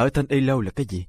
Ở Thanh Y Lâu là cái gì?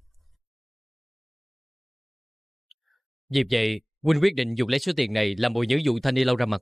Vì vậy, Huynh quyết định dùng lấy số tiền này làm mồi nhữ dụ Thanh Y Lâu ra mặt.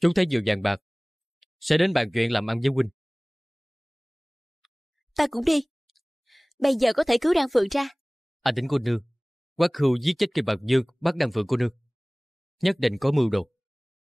Chúng thấy nhiều vàng bạc. Sẽ đến bàn chuyện làm ăn với Huynh. Ta cũng đi. Bây giờ có thể cứu Đan Phượng ra. Anh tính cô nương. Quát khưu giết chết Kim Bạc Dương bắt Đan Phượng cô nương. Nhất định có mưu đồ.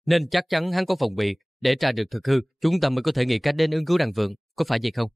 Nên chắc chắn hắn có phòng bị để tra được thực hư. Chúng ta mới có thể nghĩ cách đến ứng cứu Đan Phượng. Có phải vậy không?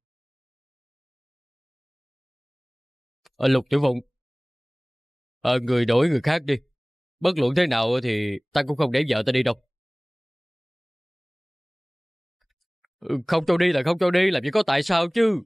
Ờ, Lục Tiểu Phụng. Ờ, người đổi người khác đi. Bất luận thế nào thì ta cũng không để vợ ta đi đâu. Ừ, không cho đi là không cho đi, làm gì có tại sao chứ.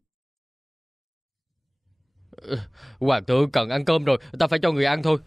Ờ, hoàng thượng cần ăn cơm rồi, ta phải cho người ăn thôi.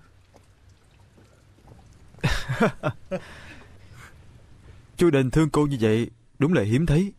Chú Đình thương cô như vậy, đúng là hiếm thấy.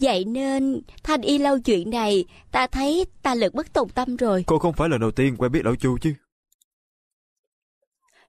Vậy nên, Thanh Y Lâu chuyện này, ta thấy ta lực bất tòng tâm rồi. Cô không phải là đầu tiên quen biết lão Chu chứ.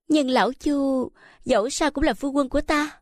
Nhưng lão Chu, dẫu sao cũng là phu quân của ta.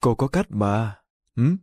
Cô có cách mà. Hử?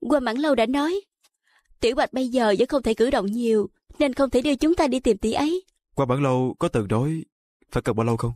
Qua mãn lâu đã nói, Tiểu Bạch bây giờ vẫn không thể cử động nhiều, nên không thể đưa chúng ta đi tìm tỷ ấy. Qua bản lâu có từ đối, phải cần bao lâu không?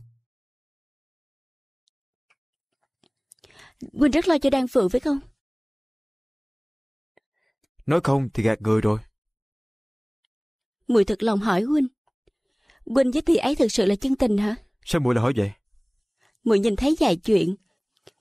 Huynh rất lo cho Đan Phượng phải không? Nói không thì gạt người rồi. Mùi thật lòng hỏi Huynh. Huynh với tỷ ấy thực sự là chân tình hả? Sao muội lại hỏi vậy? Mùi nhìn thấy vài chuyện.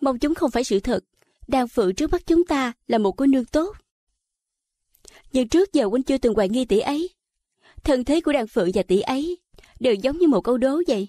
Mong chúng không phải sự thật. Đan Phượng trước mắt chúng ta là một cô nương tốt. Nhưng trước giờ Huynh chưa từng hoài nghi tỷ ấy. Thân thế của Đan Phượng và tỷ ấy đều giống như một câu đố vậy.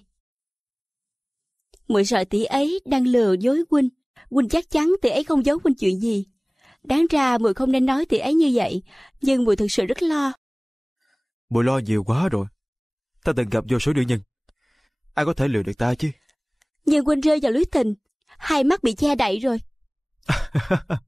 Mùi sợ tỷ ấy đang lừa dối Huynh. Huynh chắc chắn tỷ ấy không giấu Huynh chuyện gì. Đáng ra Mùi không nên nói tỷ ấy như vậy, nhưng Mùi thực sự rất lo. Muội lo nhiều quá rồi. Ta từng gặp vô số nữ nhân. Ai có thể lừa được ta chứ? Nhưng Huynh rơi vào lưới tình, hai mắt bị che đậy rồi.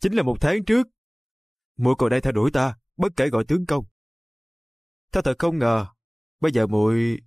Chính là một tháng trước. Muội còn đây theo đuổi ta, bất kể gọi tướng công. Ta thật không ngờ, bây giờ muội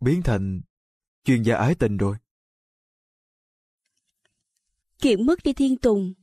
biến thành chuyên gia ái tình rồi. Chuyện mất đi thiên tùng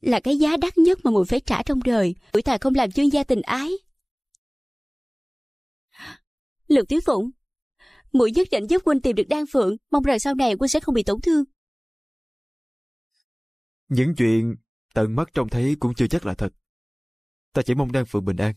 là cái giá đắt nhất mà muội phải trả trong đời. Muội thà không làm chuyên gia tình ái. Lục Tiếu Phụng, muội nhất định giúp Huynh tìm được Đan Phượng, mong rằng sau này Huynh sẽ không bị tổn thương. Những chuyện tận mắt trông thấy cũng chưa chắc là thật. Ta chỉ mong Đan Phượng bình an.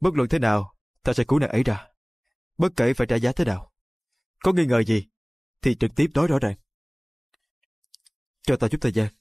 Bất luận thế nào, ta sẽ cứu nàng ấy ra. Bất kể phải trả giá thế nào. Có nghi ngờ gì, thì trực tiếp nói rõ ràng. Cho ta chút thời gian.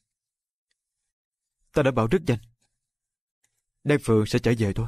Ta đã bảo rất nhanh. Đan Phượng sẽ trở về thôi.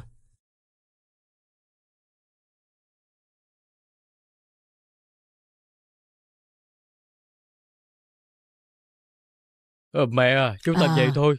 Ờ, mẹ à, chúng ta À. về thôi.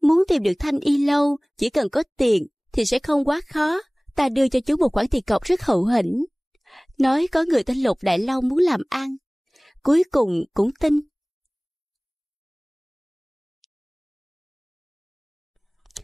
Muốn tìm được Thanh Y Lâu, chỉ cần có tiền thì sẽ không quá khó. Ta đưa cho chú một khoản tiền cọc rất hậu hĩnh. Nói có người tên Lục Đại Long muốn làm ăn. Cuối cùng cũng tin.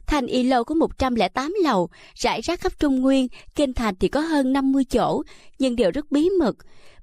Thanh Y Lâu có 108 lầu, rải rác khắp Trung Nguyên, Kinh Thành thì có hơn 50 chỗ, nhưng đều rất bí mật.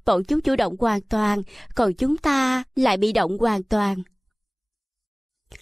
Bọn chúng chủ động hoàn toàn, còn chúng ta lại bị động hoàn toàn.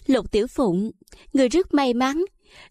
Lục Tiểu Phụng, người rất may mắn.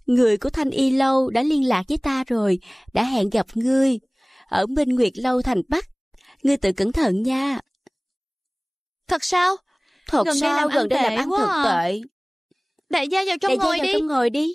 Người của Thanh Y Lâu đã liên lạc với ta rồi, đã hẹn gặp ngươi. Ở Minh Nguyệt Lâu thành Bắc. Ngươi tự cẩn thận nha. Thật sao? Thật Gần đây sao làm gần đây làm ăn thật à. tệ. Đại gia vào trong Đại gia ngồi vào đi. trong ngồi đi.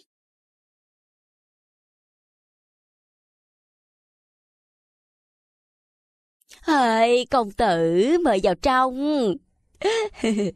Hời, công tử, mời vào trong.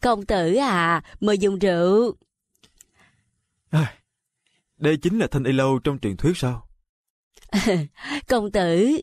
công tử à, mời dùng rượu. Đây chính là thanh y lâu trong truyền thuyết sao? Công tử,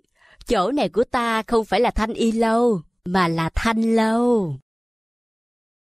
chỗ này của ta không phải là thanh y lâu, mà là thanh lâu.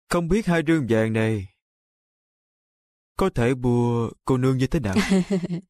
Không biết hai rương vàng này có thể bùa cô nương như thế nào?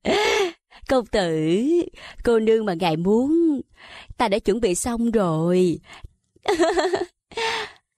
Công tử, cô nương mà ngài muốn, ta đã chuẩn bị xong rồi.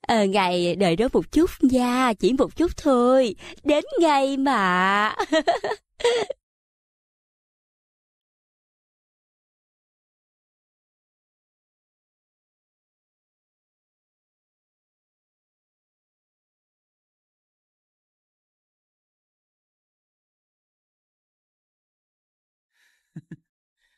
à, ngài đợi đó một chút nha, chỉ một chút thôi, đến ngay mà.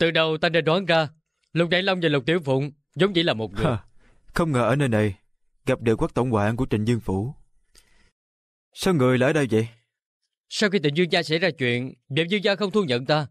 Từ đầu ta đã đoán ra, Lục Đại Long và Lục Tiểu Phụng giống chỉ là một người. Ha, không ngờ ở nơi này gặp được quốc tổng quản của Trịnh Dương Phủ. Sao người lại ở đây vậy? Sau khi tình Dương gia xảy ra chuyện, Diệp Dương gia không thu nhận ta,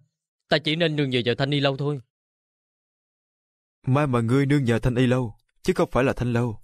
ta chỉ nên nương nhờ vào Thanh Y lâu thôi. Mai mà ngươi nương nhờ thanh y lâu, chứ không phải là thanh lâu.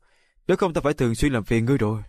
Nếu không ta phải thường xuyên làm phiền ngươi rồi.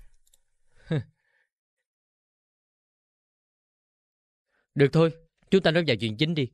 Được thôi, chúng ta nói vào chuyện chính đi.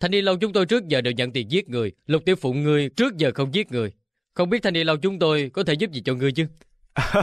Thanh Y lâu chúng tôi trước giờ đều nhận tiền giết người, Lục Tiểu Phụng ngươi trước giờ không giết người. Không biết Thanh Y lâu chúng tôi có thể giúp gì cho ngươi chứ?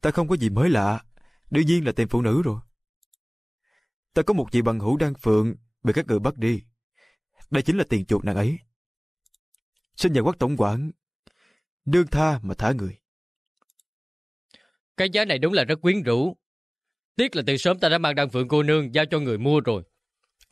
ta không có gì mới lạ. Đương nhiên là tìm phụ nữ rồi. Ta có một vị bằng hữu đang phượng bị các người bắt đi. Đây chính là tiền chuộc nàng ấy. Xin nhờ quốc tổng quản đương tha mà thả người. Cái giá này đúng là rất quyến rũ. Tiếc là từ sớm ta đã mang đan phượng cô nương giao cho người mua rồi.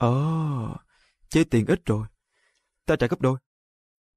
Ồ, chế tiền ít rồi. Ta trả gấp đôi.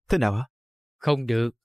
Thế nào hả? Không được,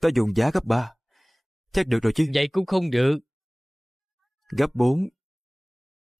Ta dùng giá gấp ba. Chắc được rồi chứ. vậy cũng không được. Gấp bốn.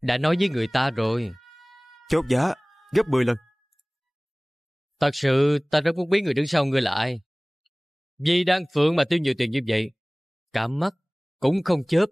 Đã nói với người ta rồi. Chốt giá. Gấp 10 lần. Thật sự ta rất muốn biết người đứng sau ngươi là ai. Vì đan phượng mà tiêu nhiều tiền như vậy. Cả mắt cũng không chớp.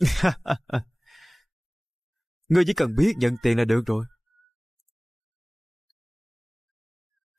Ngươi chỉ cần biết nhận tiền là được rồi.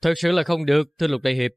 Thật sự là không được, thưa Lục Đại Hiệp.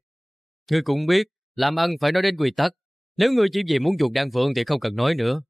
Ngươi cũng biết, làm ăn phải nói đến quy tắc. Nếu ngươi chỉ vì muốn chuột đan phượng thì không cần nói nữa.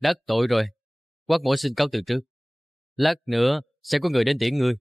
Đắc tội rồi. Quát mổ xin cáo từ trước. Lát nữa sẽ có người đến tiễn ngươi.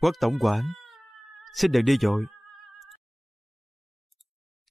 Quốc tổng quản. Xin đừng đi vội.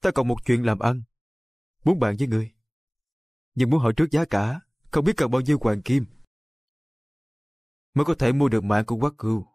Ta còn một chuyện làm ăn. Muốn bàn với ngươi. Nhưng muốn hỏi trước giá cả. Không biết cần bao nhiêu hoàng kim. Mới có thể mua được mạng của quốc cưu.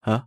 Hả?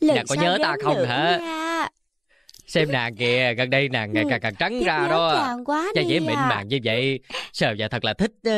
Lần Nàng có nhớ ta không hả? nha. Xem nàng kìa, gần đây nàng ngày càng càng trắng Tiếp ra đó. đi dẻ mịn à. màng như vậy, sờ và thật là thích. đó.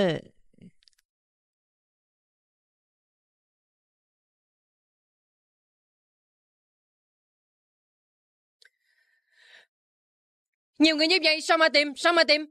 Nhiều người như vậy sao mà tìm, sao mà tìm?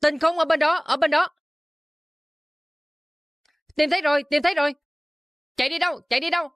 Tình không ở bên đó, ở bên đó. Tìm thấy rồi, tìm thấy rồi. Chạy đi đâu, chạy đi đâu?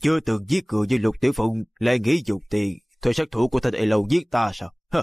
Chưa từng giết người như lục tiểu phụng lại nghĩ dùng tiền thuê sát thủ của thanh y lâu giết ta sao? Hả?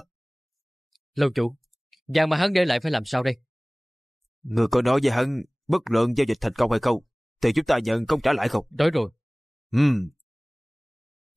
Lâu chủ, vàng mà hắn để lại phải làm sao đây? Người có nói với hắn bất luận giao dịch thành công hay không thì chúng ta nhận công trả lại không? Nói rồi, Ừm,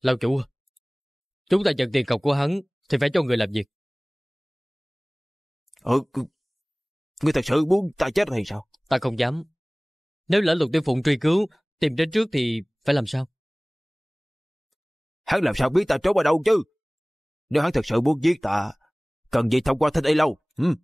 lâu chủ, chúng ta nhận tiền cọc của hắn thì phải cho người làm việc. ờ, c- ngươi thật sự muốn ta chết hay sao? Ta không dám. Nếu lỡ lục tiêu phụng truy cứu, tìm đến trước thì phải làm sao? Hắn làm sao biết ta trốn ở đâu chứ? Nếu hắn thật sự muốn giết ta, cần gì thông qua thanh y lâu? Ừm.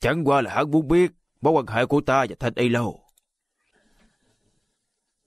Chẳng qua là hắn muốn biết mối quan hệ của ta và thanh y lâu.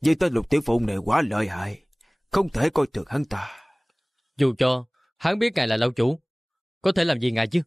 Nhưng tên lục tiểu phụng này quá lợi hại, không thể coi thường hắn ta. Dù cho hắn biết ngài là lão chủ, có thể làm gì ngài chứ?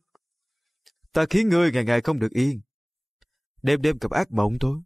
Ta khiến ngươi ngày ngày không được yên. Đêm đêm gặp ác mộng thôi.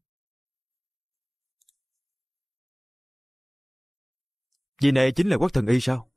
Vì này chính là quốc thần y sao?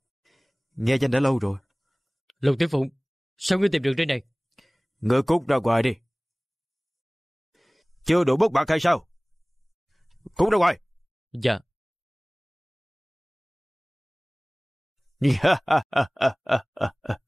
Nghe danh đã lâu rồi. Lục Tiểu Phụng, sao ngươi tìm được trên này? Ngươi cút ra ngoài đi. Chưa đủ bất bạc hay sao? Cút ra ngoài. Dạ,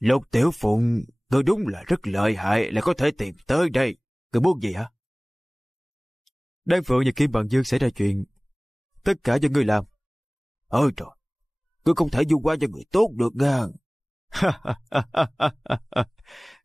Lục Tiểu Phụng, ngươi đúng là rất lợi hại, là có thể tìm tới đây. Ngươi muốn gì hả? Đan Phượng và Kim Bằng Dương xảy ra chuyện. Tất cả do ngươi làm. Ôi trời, tôi không thể du qua cho người tốt được nha.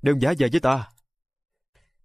Đừng giả về với ta.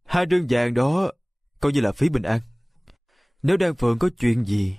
Hai rương vàng đó coi như là phí bình an. Nếu Đan Phượng có chuyện gì,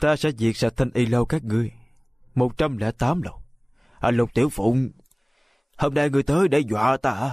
ta sẽ diệt sạch thanh y lâu các ngươi. 108 lầu. À, Lục Tiểu Phụng, hôm nay ngươi tới để dọa ta hả?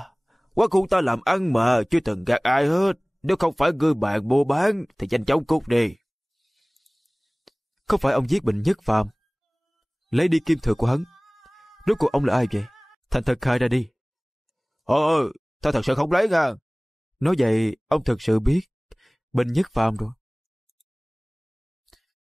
Quá khu ta làm ăn mà, chưa từng gạt ai hết. Nếu không phải ngươi bạn mua bán, thì nhanh chóng cút đi. Không phải ông giết Bình Nhất Phạm. Lấy đi kim thừa của hắn. Rốt cuộc ông là ai vậy? Thành thật khai ra đi. Ờ, ta thật sự không lấy nha. Nói vậy, ông thật sự biết Bình Nhất Phạm rồi.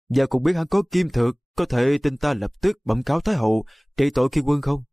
Và cũng biết hắn có kim thược, có thể tin ta lập tức bẩm cáo Thái Hậu trị tội khi quân không?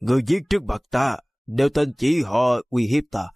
Ngươi giết trước mặt ta, đều tên chỉ họ uy hiếp ta.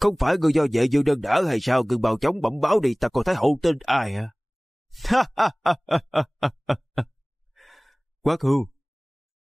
Không phải người do vệ dương đơn đỡ hay sao? Ngươi bào chống bẩm báo đi, ta còn thấy Hậu tin ai hả? Quát hưu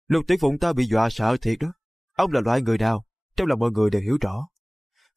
Lục Tiểu Phụng ta bị dọa sợ thiệt đó. Ông là loại người nào? Trong lòng mọi người đều hiểu rõ.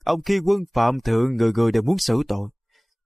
Ông khi quân phạm thượng người người đều muốn xử tội.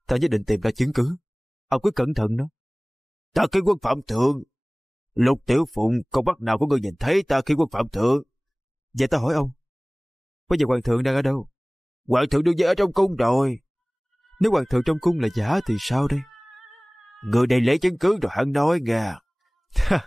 Ta nhất định tìm ra chứng cứ. Ông cứ cẩn thận đó. Ta khi quân phạm thượng. Lục Tiểu Phụng, con bắt nào có người nhìn thấy ta khi quân phạm thượng? Vậy ta hỏi ông. Bây giờ hoàng thượng đang ở đâu? Hoàng thượng đương nhiên ở trong cung rồi. Nếu hoàng thượng trong cung là giả thì sao đây? Người đây lấy chứng cứ rồi hắn nói nghe.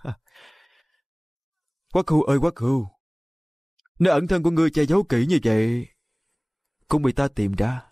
Quá khưu ơi quá khưu. Nếu ẩn thân của ngươi che giấu kỹ như vậy, cũng bị ta tìm ra.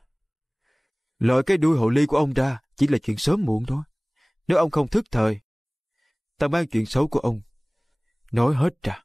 Loại cái đuôi hộ ly của ông ra chỉ là chuyện sớm muộn thôi. Nếu ông không thức thời, ta mang chuyện xấu của ông. Nói hết ra.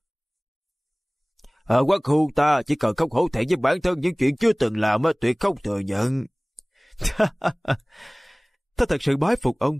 À, quá khu ta chỉ cần không hổ thẹn với bản thân những chuyện chưa từng làm tuyệt không thừa nhận. ta thật sự bái phục ông.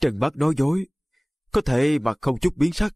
Trần Bác nói dối, có thể mặt không chút biến sắc.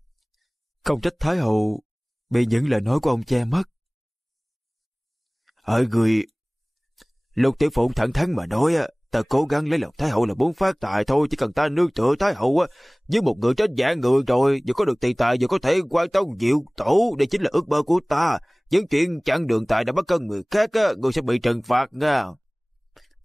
Không trách Thái Hậu bị những lời nói của ông che mất. Ở người... Lục Tiểu Phụng thẳng thắn mà nói, ta cố gắng lấy lòng Thái Hậu là muốn phát tài thôi, chỉ cần ta nương tựa Thái Hậu á, với một người trên dạng người rồi, vừa có được tiền tài vừa có thể quan tông diệu tổ, đây chính là ước mơ của ta. Những chuyện chặn đường tài đã bắt cân người khác á, người sẽ bị trừng phạt nha.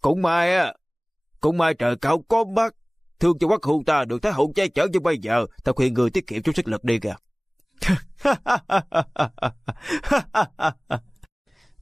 Cũng may á, cũng may trời cao có mắt, thương cho quốc hưu ta được Thái Hậu che chở như bây giờ, ta khuyên người tiết kiệm chút sức lực đi kìa.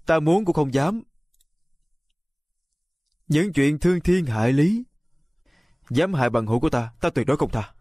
ta muốn cũng không dám. Những chuyện thương thiên hại lý, dám hại bằng hữu của ta, ta tuyệt đối không tha.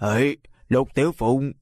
Ê, Lục Tiểu Phụng,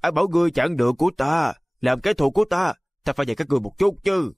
ai bảo ngươi chặn được của ta, làm cái thù của ta, ta phải dạy các ngươi một chút chứ.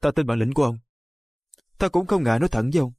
Ta tin bản lĩnh của ông. Ta cũng không ngại nói thẳng với ông.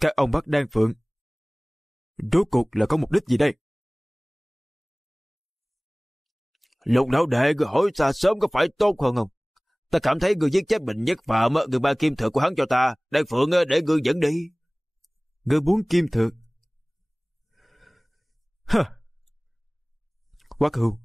Các ông bắt Đan Phượng. Rốt cuộc là có mục đích gì đây? Lục đạo đệ, hỏi ta sớm có phải tốt hơn không? Ta cảm thấy người giết chết Bình Nhất Phạm, người ba kim thượng của hắn cho ta. Đan Phượng để ngươi dẫn đi. Ngươi muốn kim thượng? Hơ! Quắc hưu.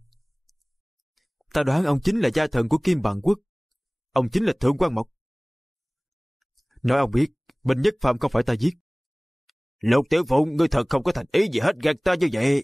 Ta đoán ông chính là gia thần của Kim Bằng Quốc. Ông chính là Thượng quan Mộc. Nói ông biết, Bình Nhất Phạm không phải ta giết. Lục Tiểu Phụng, ngươi thật không có thành ý gì hết gạt ta như vậy.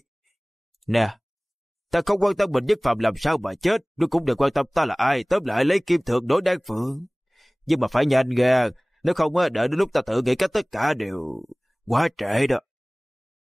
Nè, ta không quan tâm mình Nhất Phạm làm sao mà chết, nó cũng đừng quan tâm ta là ai, tóm lại lấy kim thượng đối đan phượng. Nhưng mà phải nhanh ra, nếu không á đợi đến lúc ta tự nghĩ cách tất cả đều quá trễ đó.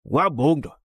Quá buồn rồi.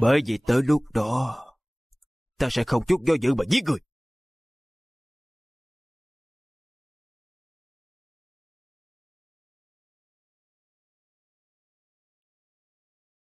Bởi vì tới lúc đó, ta sẽ không chút do dự mà giết người.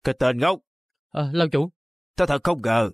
Cái tên ngốc, À, lâu chủ, ta thật không ngờ.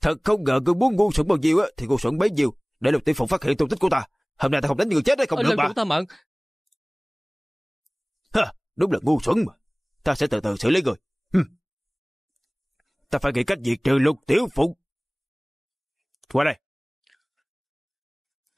Thật không ngờ ngươi muốn ngu xuẩn bao nhiêu á, thì ngu xuẩn bấy nhiêu. Để lục tiểu phụng phát hiện tung tích của ta. Hôm nay ta không đánh người chết đấy không à, được mà. chủ tha mạng. Đúng là ngu xuẩn mà. Ta sẽ từ từ xử lý người. Hừm. Ta phải nghĩ cách diệt trừ lục tiểu phụng. Qua đây.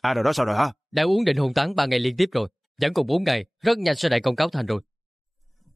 À rồi đó sao rồi hả? Đã uống định hồn tán 3 ngày liên tiếp rồi. Vẫn còn 4 ngày, rất nhanh sẽ đại công cáo thành rồi.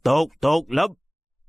Tốt, tốt lắm.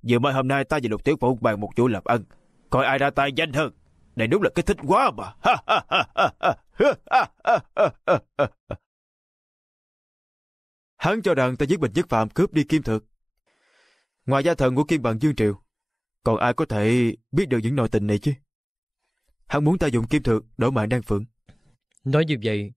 Vừa mới hôm nay ta và lục tiểu phụ bàn một vụ làm ăn. Coi ai ra tay nhanh hơn. Này đúng là cái thích quá mà. Hắn cho rằng ta giết Bình Nhất Phạm cướp đi kim thực. Ngoài gia thần của Kim Bằng Dương Triệu Còn ai có thể biết được những nội tình này chứ? Hắn muốn ta dùng kim thực đổi mạng đan phượng. Nói như vậy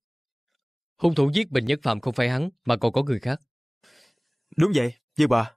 Hung thủ giết Bình Nhất Phạm không phải hắn Mà còn có người khác. Đúng vậy, như bà.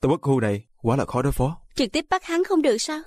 Tôi bất khu này quả là khó đối phó. Trực tiếp bắt hắn không được sao?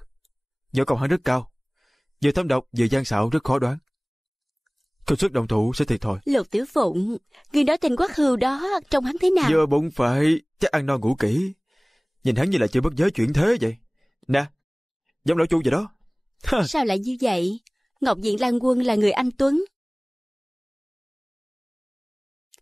Võ công hắn rất cao. Vừa thâm độc vừa gian xảo rất khó đoán. Công sức đồng thủ sẽ thiệt thòi. Lục Tiểu Phụng, người nói tên quắc hưu đó trông hắn thế nào? Vừa bụng phải chắc ăn no ngủ kỹ. Nhìn hắn như là chưa bất giới chuyển thế vậy. Nè, giống lão chu vậy đó. Sao lại như vậy? Ngọc Diện Lan Quân là người anh Tuấn.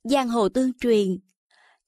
Giang hồ tương truyền.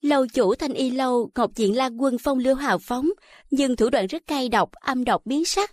Lâu chủ thanh y lâu Ngọc Diện Lan Quân phong lưu hào phóng, nhưng thủ đoạn rất cay độc, âm độc biến sắc.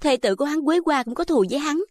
Thầy tử của hắn Quế Hoa cũng có thù với hắn.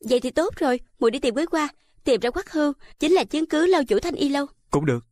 Vậy thì tốt rồi, muội đi tìm Quế Hoa, tìm ra quắc hưu, chính là chứng cứ lâu chủ thanh y lâu. Cũng được.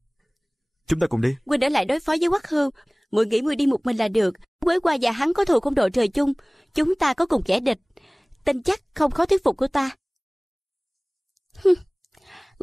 Chúng ta cùng đi. Huynh ở lại đối phó với quắc hưu, muội nghĩ muội đi một mình là được. Quế Hoa và hắn có thù không đội trời chung, chúng ta có cùng kẻ địch. Tin chắc không khó thuyết phục của ta.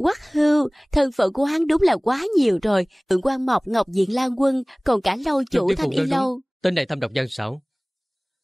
Quắc hưu, thân phận của hắn đúng là quá nhiều rồi. Thượng quan Mộc, Ngọc Diện Lan Quân, còn cả lâu chủ thanh y lâu. Tên này thâm độc gian xảo.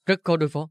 Rất khó đối phó.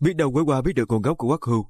Biết đâu quế qua biết được nguồn gốc của quắc hưu.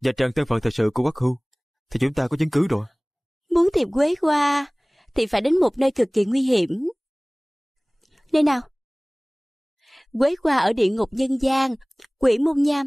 Và trần thân phận thật sự của quắc hưu. Thì chúng ta có chứng cứ rồi. Muốn tìm Quế Hoa, thì phải đến một nơi cực kỳ nguy hiểm. Nơi nào? Quế Hoa ở địa ngục nhân gian, quỷ môn nham.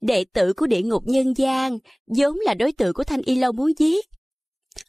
Đệ tử của địa ngục nhân gian vốn là đối tượng của Thanh Y Lâu muốn giết.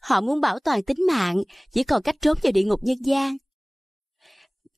Họ muốn bảo toàn tính mạng, chỉ còn cách trốn vào địa ngục nhân gian.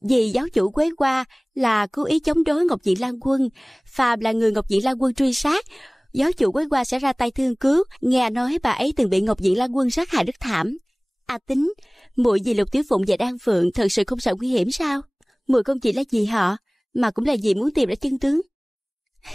Vì giáo chủ Quế Hoa là cố ý chống đối Ngọc Diện Lan Quân, Phàm là người Ngọc Diện Lan Quân truy sát, giáo chủ Quế Hoa sẽ ra tay thương cứu. Nghe nói bà ấy từng bị Ngọc Diện Lan Quân sát hại rất thảm. A tính, muội vì Lục Tiểu Phụng và Đan Phượng thật sự không sợ nguy hiểm sao? Muội không chỉ là gì họ, mà cũng là gì muốn tìm ra chân tướng.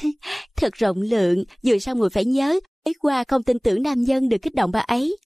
thật rộng lượng, dù sao muội phải nhớ, ấy qua không tin tưởng nam nhân được kích động bà ấy.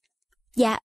Dạ,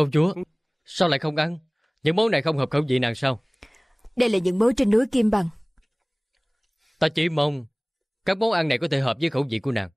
Công chúa, sao lại không ăn? Những món này không hợp khẩu vị nàng sao? Đây là những món trên núi Kim Bằng. Ta chỉ mong các món ăn này có thể hợp với khẩu vị của nàng.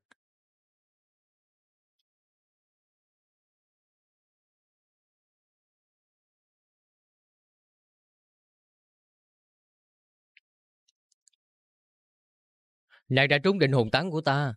Nàng đã trúng định hồn tán của ta.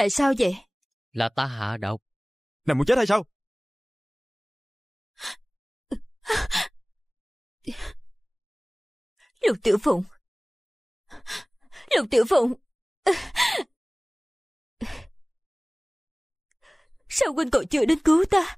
Tại sao vậy? Là ta hạ độc. Nàng muốn chết hay sao? Lục Tiểu Phụng. Lục Tiểu Phụng. Sao huynh còn chưa đến cứu ta?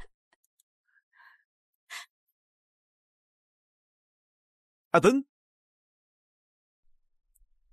A Tuấn!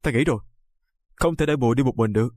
Ta nghĩ rồi. Không thể để muội đi một mình được.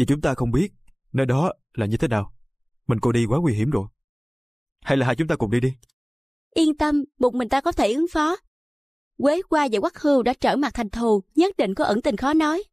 Vì chúng ta không biết nơi đó là như thế nào. Mình cô đi quá nguy hiểm rồi. Hay là hai chúng ta cùng đi đi. yên tâm, một mình ta có thể ứng phó. Quế qua và quắc hưu đã trở mặt thành thù, nhất định có ẩn tình khó nói.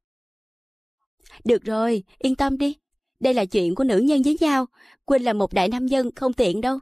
Được rồi, yên tâm đi. Đây là chuyện của nữ nhân với nhau. Quỳnh là một đại nam nhân, không tiện đâu.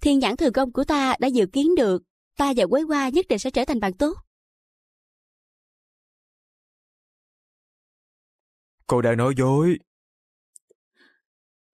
Thiên nhãn thừa công của ta đã dự kiến được. Ta và Quế qua nhất định sẽ trở thành bạn tốt. Cô đang nói dối.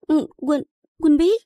Ừ, Quỳnh, Quỳnh biết.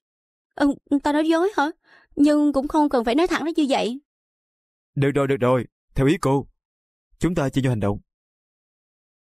Ừ, ta nói dối hả? Nhưng cũng không cần phải nói thẳng ra như vậy. Được rồi, được rồi. Theo ý cô, chúng ta chia nhau hành động.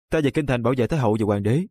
Ta về kinh thành bảo vệ Thái hậu và hoàng đế.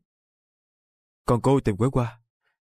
Còn cô tìm quế qua.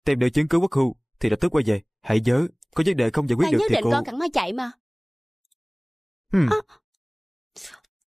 Tìm được chứng cứ quốc hưu thì lập tức quay về. Hãy nhớ, có vấn đề không giải quyết ta được thì định cô... con cẳng mai chạy mà. Hmm. À.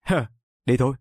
Ha, đi thôi.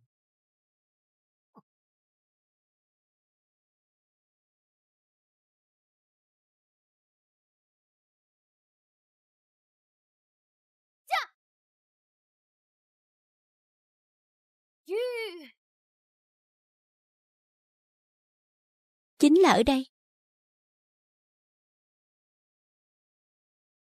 Chính là ở đây.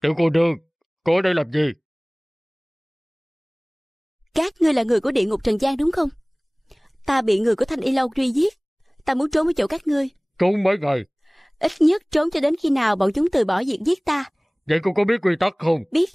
Tiểu cô nương, cô ở đây làm gì? Các ngươi là người của địa ngục Trần gian đúng không? Ta bị người của Thanh Y Lâu truy giết. Ta muốn trốn ở chỗ các ngươi. Trốn mấy ngày. Ít nhất trốn cho đến khi nào bọn chúng từ bỏ việc giết ta. Vậy cô có biết quy tắc không? Biết.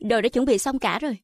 Đồ đã chuẩn bị xong cả rồi.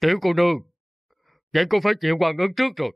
Tiểu cô nương, vậy cô phải chịu hoàn ứng trước rồi.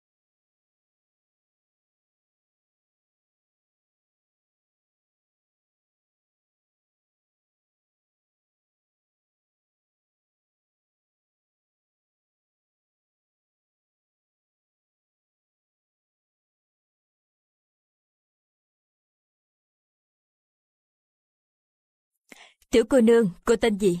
Tiểu cô nương, cô tên gì?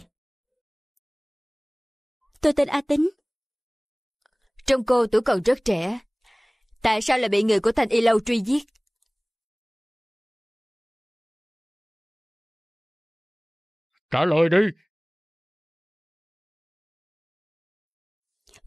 Tôi tên A Tính. Trong cô tuổi còn rất trẻ. Tại sao lại bị người của Thanh Y Lâu truy giết? Trả lời đi.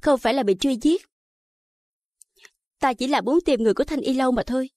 Không phải là bị truy giết. Ta chỉ là muốn tìm người của Thanh Y Lâu mà thôi.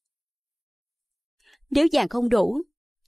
Nếu vàng không đủ,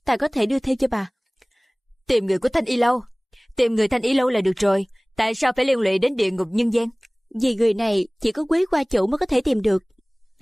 ta có thể đưa thêm cho bà. Tìm người của Thanh Y Lâu. Tìm người Thanh Y Lâu là được rồi. Tại sao phải liên lụy đến địa ngục nhân gian? Vì người này chỉ có quý qua chủ mới có thể tìm được.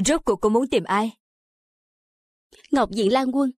Rốt cuộc cô muốn tìm ai? Ngọc Diện Lan Quân.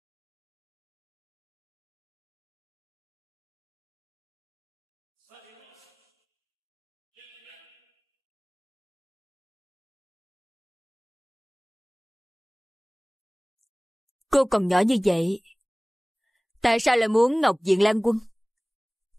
Cô còn nhỏ như vậy. Tại sao lại muốn Ngọc Diện Lan Quân?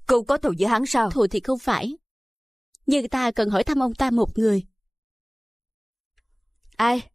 Cô có thù với hắn sao? Thù thì không phải. Nhưng ta cần hỏi thăm ông ta một người. Ai?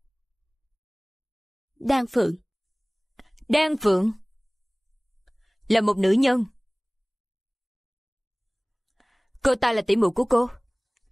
Đan Phượng. Đan Phượng. Là một nữ nhân. Cô ta là tỷ muội của cô.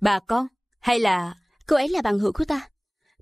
Bà con. Hay là... Cô ấy là bằng hữu của ta.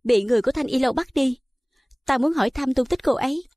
Bị người của Thanh Y Lâu bắt đi. Ta muốn hỏi thăm tung tích cô ấy.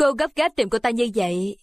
Cô gấp gáp tìm cô ta như vậy.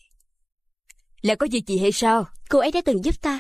Là có việc gì hay sao? Cô ấy đã từng giúp ta.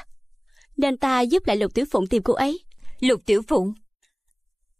Nên ta giúp lại Lục Tiểu Phụng tìm cô ấy. Lục Tiểu Phụng.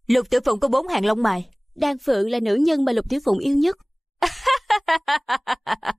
Lục Tiểu Phụng có bốn hàng lông mày. Đan Phượng là nữ nhân mà Lục Tiểu Phụng yêu nhất.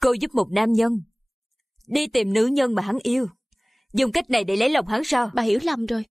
cô giúp một nam nhân. Đi tìm nữ nhân mà hắn yêu. Dùng cách này để lấy lòng hắn sao? Bà hiểu lầm rồi.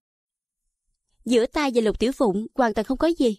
Giữa ta và Lục Tiểu Phụng hoàn toàn không có gì.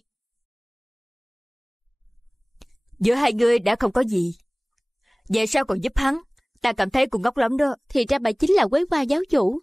Giữa hai người đã không có gì. Vậy sao còn giúp hắn? Ta cảm thấy cũng ngốc lắm đó. Thì ra bà chính là quế hoa giáo chủ.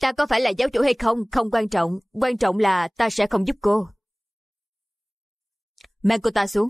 Ta có phải là giáo chủ hay không, không quan trọng. Quan trọng là ta sẽ không giúp cô. Mang cô ta xuống.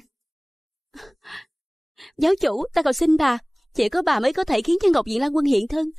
Giáo chủ, ta cầu xin bà. Chỉ có bà mới có thể khiến cho Ngọc Diện Lan Quân hiện thân.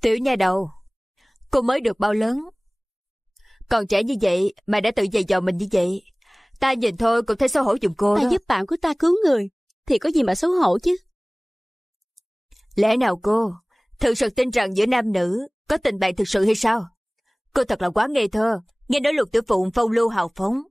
Tiểu nha đầu, cô mới được bao lớn. Còn trẻ như vậy mà đã tự dày dò mình như vậy. Ta nhìn thôi cũng thấy xấu hổ dùng cô Ta đó. giúp bạn của ta cứu người. Thì có gì mà xấu hổ chứ. Lẽ nào cô thực sự tin rằng giữa nam nữ có tình bạn thực sự hay sao? Cô thật là quá ngây thơ. Nghe nói lục tiểu phụng phong lưu hào phóng.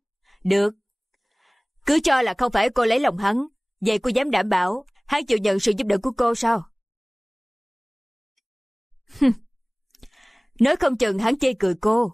Được. Cứ cho là không phải cô lấy lòng hắn. Vậy cô dám đảm bảo hắn chịu nhận sự giúp đỡ của cô sao? Nói không chừng hắn chê cười cô.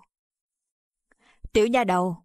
Tiểu nha đầu.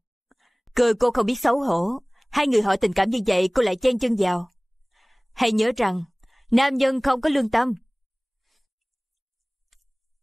Cười cô không biết xấu hổ. Hai người họ tình cảm như vậy, cô lại chen chân vào. Hãy nhớ rằng, Nam nhân không có lương tâm.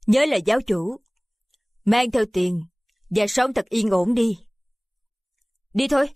Nhớ là giáo chủ. Mang theo tiền và sống thật yên ổn đi. Đi thôi.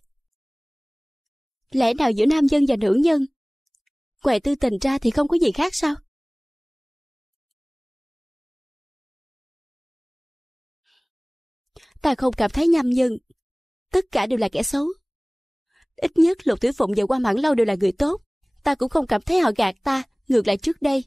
Lẽ nào giữa nam nhân và nữ nhân? Ngoài tư tình ra thì không có gì khác sao? Ta không cảm thấy nhầm nhân. Tất cả đều là kẻ xấu. Ít nhất Lục Tiểu Phụng và quan Mãn Lâu đều là người tốt. Ta cũng không cảm thấy họ gạt ta, ngược lại trước đây.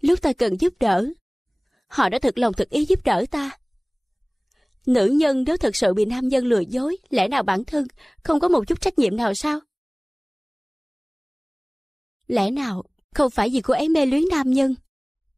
Lúc ta cần giúp đỡ, họ đã thực lòng thực ý giúp đỡ ta. Nữ nhân nếu thật sự bị nam nhân lừa dối, lẽ nào bản thân không có một chút trách nhiệm nào sao? Lẽ nào không phải vì cô ấy mê luyến nam nhân?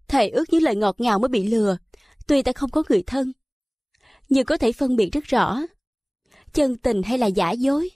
Thầy ước những lời ngọt ngào mới bị lừa, tuy ta không có người thân. Nhưng có thể phân biệt rất rõ, chân tình hay là giả dối.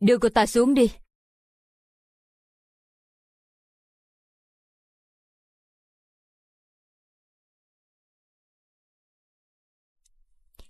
Đưa cô ta xuống đi.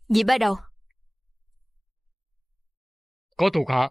Dì ba đầu, Có thuộc hạ.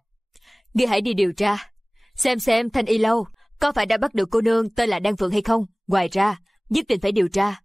ngươi hãy đi điều tra. Xem xem Thanh Y Lâu có phải đã bắt được cô nương tên là Đan Phượng hay không. Ngoài ra, nhất định phải điều tra.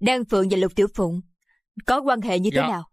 Đan Phượng và Lục Tiểu Phụng có quan hệ như thế Dạ. nào?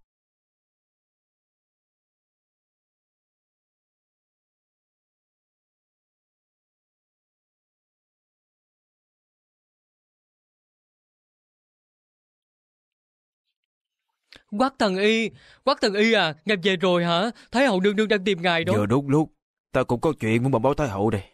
Quát thần y, quát thần y à, ngài về rồi hả? Thái hậu nương nương đang tìm ngài đó. Vừa đúng lúc, ta cũng có chuyện muốn bẩm báo Thái hậu đây.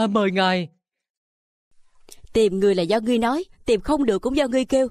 À, mời ngài. Tìm người là do ngươi nói, tìm không được cũng do ngươi kêu.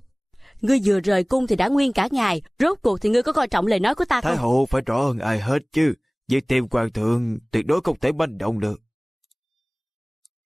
Ngươi vừa rời cung thì đã nguyên cả ngày, rốt cuộc thì ngươi có coi trọng lời nói của ta Thái không? hậu phải rõ hơn ai hết chứ. Việc tìm hoàng thượng tuyệt đối không thể manh động được.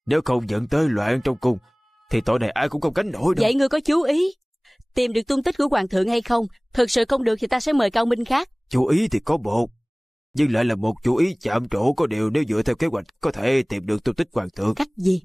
Nếu không dẫn tới loạn trong cung, thì tội này ai cũng không gánh nổi đâu. Vậy ngươi có chú ý? Tìm được tung tích của hoàng thượng hay không? Thực sự không được thì ta sẽ mời cao minh khác. Chú ý thì có một, nhưng lại là một chú ý chạm trổ có điều nếu dựa theo kế hoạch có thể tìm được tung tích hoàng thượng. Cách gì?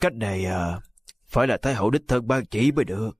Cách này à, phải là Thái hậu đích thân ban chỉ mới được.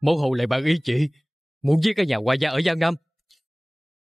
Mẫu hậu lại ban ý chỉ, muốn giết cái nhà hoa gia ở Giang Nam.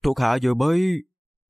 Thuộc hạ vừa mới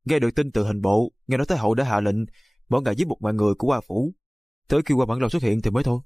nghe được tin từ hình bộ, nghe nói Thái hậu đã hạ lệnh bỏ ngài giết một mạng người của Hoa Phủ. Tới khi Hoa Bản Lâu xuất hiện thì mới thôi.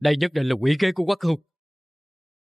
Đây nhất định là quỷ kế của quắc hưu.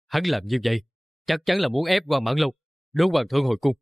Hắn làm như vậy, chắc chắn là muốn ép quan mãn lâu, đốt hoàng thượng hồi cung.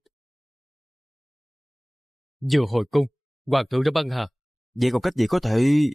Vừa hồi cung, hoàng thượng đã băng hà. Vậy còn cách gì có thể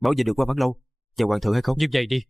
bảo vệ được Hoa Bản Lâu và hoàng thượng hay không? Như vậy đi,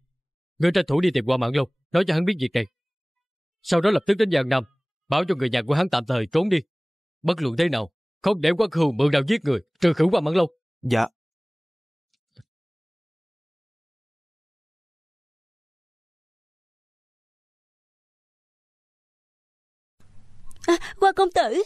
người tranh thủ đi tìm qua mãn lâu, nói cho hắn biết việc này. Sau đó lập tức đến Giang Nam, báo cho người nhà của hắn tạm thời trốn đi. Bất luận thế nào, không để quắc hưu mượn đạo giết người, trừ khử qua mãn lâu. Dạ, Qua công tử!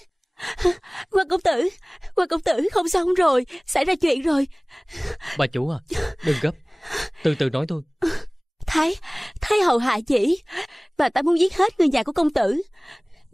Qua công tử! Qua công tử không xong rồi! Xảy ra chuyện rồi! Bà chủ à, đừng gấp, từ từ nói thôi. Thái! Thái hậu hạ chỉ! Bà ta muốn giết hết người nhà của công tử!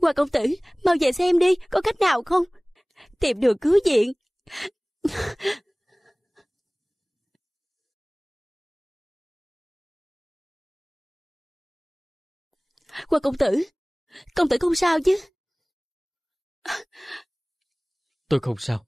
Qua công tử! Mau về xem đi! Có cách nào không? Tìm đường cứu viện! Qua công tử! Công tử không sao chứ? Tôi không sao.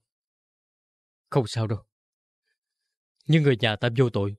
Không sao đâu. Nhưng người nhà ta vô tội.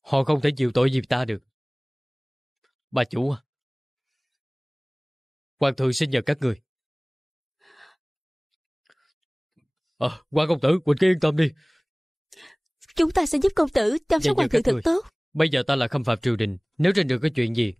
Họ không thể chịu tội vì ta được. Bà chủ à. Hoàng thượng xin nhờ các người. À, Hoàng công tử, Quỳnh cứ yên tâm đi. Chúng ta sẽ giúp công tử chăm sóc hoàng thượng thật tốt. Bây giờ ta là khâm phạm triều đình. Nếu trên đường có chuyện gì,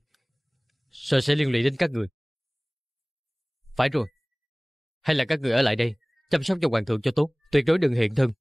sợ sẽ liên lụy đến các người. Phải rồi. Hay là các người ở lại đây, chăm sóc cho hoàng thượng cho tốt. Tuyệt đối đừng hiện thân.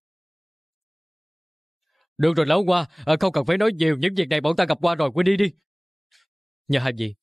Được rồi lão qua, à, không cần phải nói nhiều. Những việc này bọn ta gặp qua rồi, quên đi đi. Nhờ hai gì?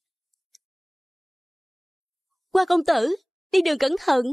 Qua công tử, đi đường cẩn thận.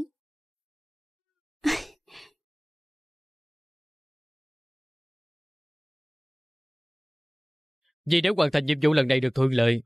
Vì để hoàn thành nhiệm vụ lần này được thuận lợi,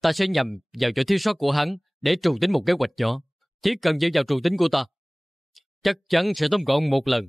ta sẽ nhằm vào chỗ thiếu sót của hắn để trù tính một kế hoạch nhỏ. Chỉ cần dựa vào trù tính của ta, chắc chắn sẽ tóm gọn một lần.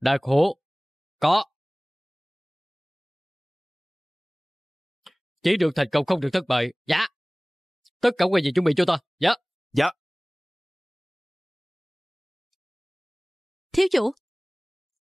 Đại khổ, có. Chỉ được thành công không được thất bại. Dạ. Tất cả quay gì chuẩn bị cho ta. Dạ. Thiếu chủ.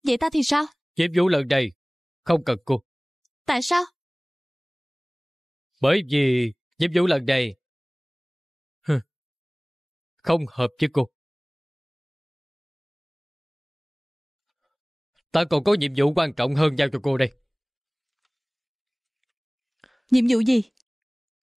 Vậy ta thì sao? Nhiệm vụ lần này không cần cô. Tại sao? Bởi vì nhiệm vụ lần này không hợp với cô. Ta còn có nhiệm vụ quan trọng hơn giao cho cô đây. Nhiệm vụ gì?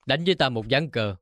Đánh với ta một ván cờ.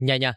Nha nha.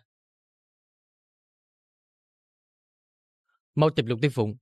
Mau tìm lục tiên phụng.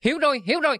Hiểu rồi, hiểu rồi.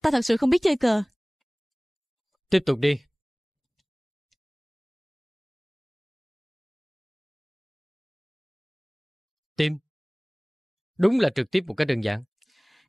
Ta thật sự không biết chơi cờ. Tiếp tục đi. Tim. Đúng là trực tiếp một cái đơn giản.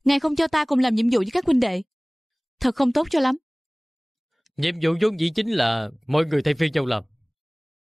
Ngài không cho ta cùng làm nhiệm vụ với các huynh đệ. Thật không tốt cho lắm. Nhiệm vụ vốn dĩ chính là mọi người thay phiên nhau làm.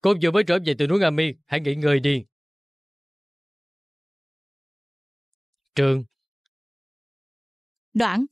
Cô vừa mới trở về từ núi Ami, hãy nghỉ ngơi đi. Trường, Đoạn.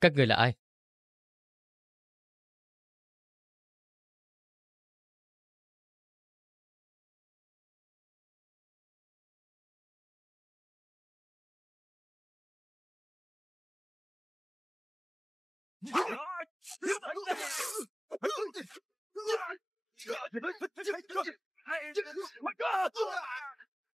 Các người là ai?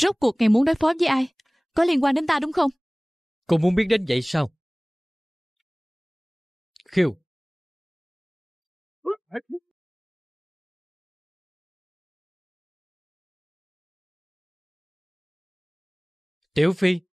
Rốt cuộc ngài muốn đối phó với ai? Có liên quan đến ta đúng không? Cô muốn biết đến vậy sao? Khiêu. Tiểu Phi.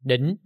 Đỉnh.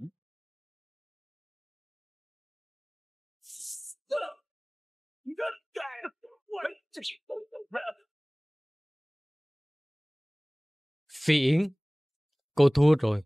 Phi Yến. Cô thua rồi.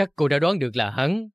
Chắc cô đã đoán được là hắn.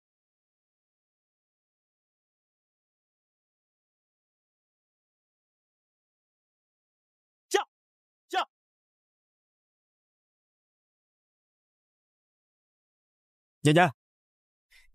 Nha nha,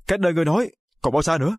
cách nơi người nói còn bao xa nữa?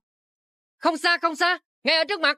Không xa, không xa, ngay ở trước mặt.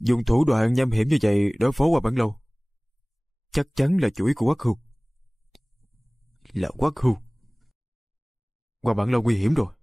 Dùng thủ đoạn nham hiểm như vậy đối phó qua bản lâu. Chắc chắn là chuỗi của quắc hưu. Là quắc hưu. Qua bản lâu nguy hiểm rồi.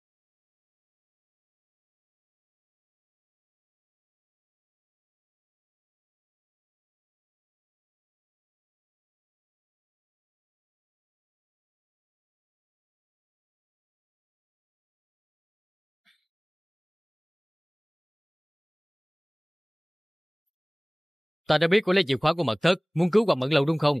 Ta đã biết cô lấy chìa khóa của mật thất, muốn cứu Hoàng Mẫn Lâu đúng không?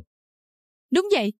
Đúng vậy.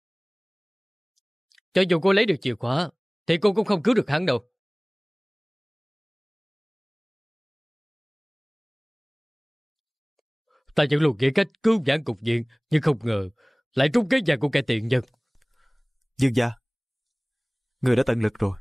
Cho dù cô lấy được chìa khóa, thì cô cũng không cứu được hắn đâu. Ta vẫn luôn nghĩ cách cứu vãn cục diện, nhưng không ngờ lại trúng kế vàng của kẻ tiện nhân. Dương gia. Người đã tận lực rồi.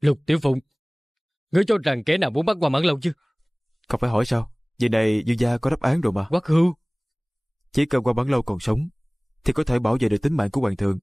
Lục Tiểu Phụng, ngươi cho rằng kẻ nào muốn bắt Hoàng Mẫn Lâu chứ? Không phải hỏi sao? Vì này Dương gia có đáp án rồi mà. Quắc hưu. Chỉ cần qua bản lâu còn sống, thì có thể bảo vệ được tính mạng của hoàng thượng.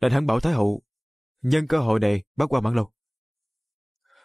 Nên hắn bảo Thái hậu, nhân cơ hội này bắt qua bản lâu.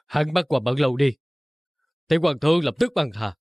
Hắn bắt Hoàng Mẫn Lâu đi. Thì Hoàng thượng lập tức băng hà.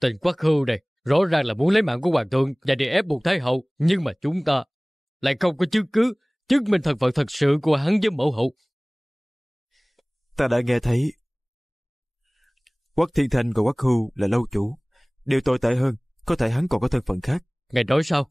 Tình quắc hưu này rõ ràng là muốn lấy mạng của Hoàng thượng và để ép buộc Thái hậu. Nhưng mà chúng ta lại không có chứng cứ chứng minh thân phận thật sự của hắn với mẫu hậu. Ta đã nghe thấy Quắc Thiên Thanh và Quắc Hưu là lâu chủ. Điều tồi tệ hơn, có thể hắn còn có thân phận khác. Ngài nói sao?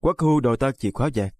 Quắc Hưu đòi ta chìa khóa vàng.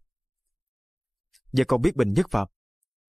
Và còn biết bình nhất phạm.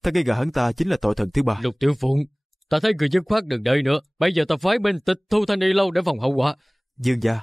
Ta nghi ngờ hắn ta chính là tội thần thứ ba. Lục Tiểu Phụng, ta thấy người dứt khoát đừng đợi nữa. Bây giờ ta phái binh tịch thu thanh y lâu để phòng hậu quả. Dương gia.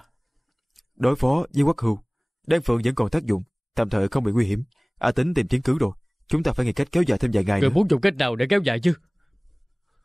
Đối phó với Quắc Hưu, đan phượng vẫn còn tác dụng, tạm thời không bị nguy hiểm. A tính tìm chứng cứ rồi. Chúng ta phải nghĩ cách kéo dài thêm vài ngày Người nữa. muốn dùng cách nào để kéo dài chứ?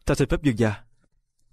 Ta xin phép Dương gia.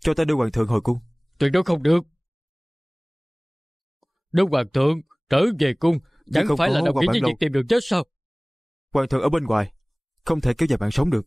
Cho ta đưa hoàng thượng hồi cung. Tuyệt đối không được. Nếu hoàng thượng trở về cung, chẳng không phải là đồng nghĩa với việc tìm đường chết sao? Hoàng thượng ở bên ngoài, không thể kéo dài mạng sống được.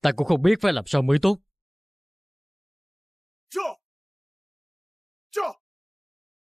Ta cũng không biết phải làm sao mới tốt.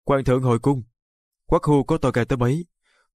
Hoàng thượng hồi cung. Quắc Hưu có to gan tới mấy,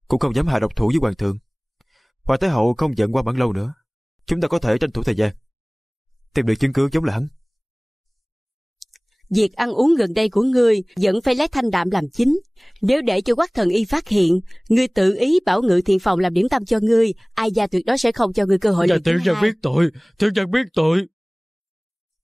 cũng không dám hạ độc thủ với hoàng thượng. Hoàng Thái Hậu không giận qua bản lâu nữa. Chúng ta có thể tranh thủ thời gian. Tìm được chứng cứ chống lại hắn. Việc ăn uống gần đây của ngươi vẫn phải lấy thanh đạm làm chính. Nếu để cho quắc thần y phát hiện, ngươi tự ý bảo ngự thiện phòng làm điểm tâm cho ngươi, ai gia tuyệt đối sẽ không cho ngươi cơ hội lần thứ tiểu hai. biết tội, tiểu nhân biết tội.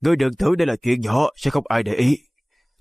Ngươi đừng tưởng đây là chuyện nhỏ, sẽ không ai để ý.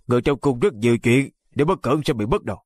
Người trong cung rất nhiều chuyện, nếu bất cẩn sẽ bị mất đầu.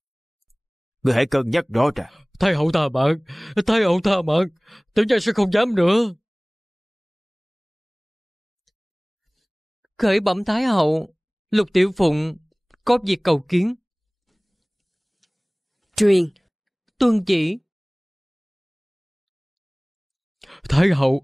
Ngươi hãy cân nhắc rõ ràng. Thái hậu tha mạng, thái hậu tha mạng, tiểu nhân sẽ không dám nữa. Khởi bẩm thái hậu, lục tiểu phụng có việc cầu kiến. Truyền, Tuân chỉ. Thái hậu,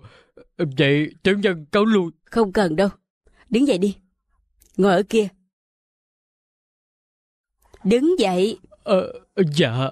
vậy tiểu nhân cáo lui. không cần đâu. Đứng dậy đi. Ngồi ở kia. Đứng dậy. Ờ, dạ.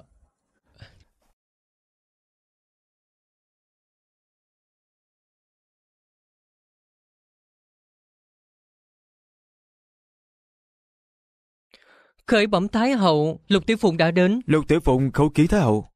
Khởi bẩm Thái hậu, Lục Tiểu Phụng đã đến. Lục Tiểu Phụng khấu ký Thái Hậu.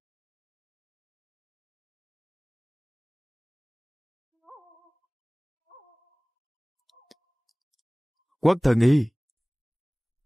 Quất thần y.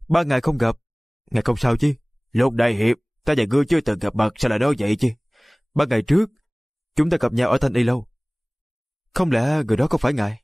Ba ngày không gặp. Ngày không sao chứ. Lục Đại Hiệp, ta và ngươi chưa từng gặp mặt, sao lại nói vậy chứ? Ba ngày trước, chúng ta gặp nhau ở Thanh Y Lâu. Không lẽ người đó không phải ngài?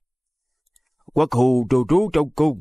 Quắc hù trù trú trong cung.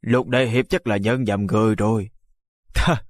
Lục Đại Hiệp chắc là nhân nhầm người rồi. Ta,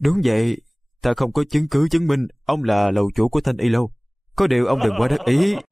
đúng vậy. Ta không có chứng cứ chứng minh ông là lầu chủ của Thanh Y Lâu. Có điều ông đừng quá đắc ý.